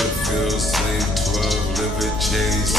Chesterfield, slave 12, liver chase.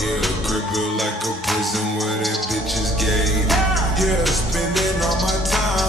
Yeah, crib like a prison where that bitch is gay. Yeah, spending all my time.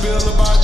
feel about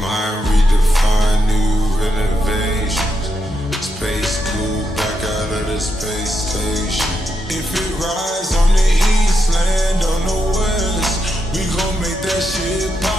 Mind redefine new renovations. Space cool back out of the space station. If it rise on the east land, on the west, we gon' make that shit.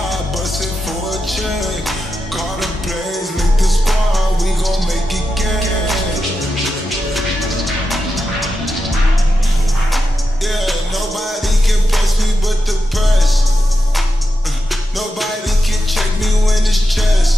Nobody can check me when it's chest.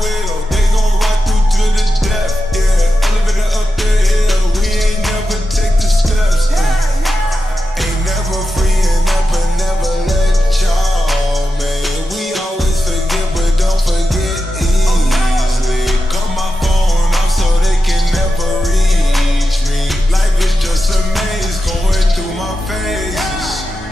will.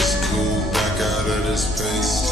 space. Cool back out of this space.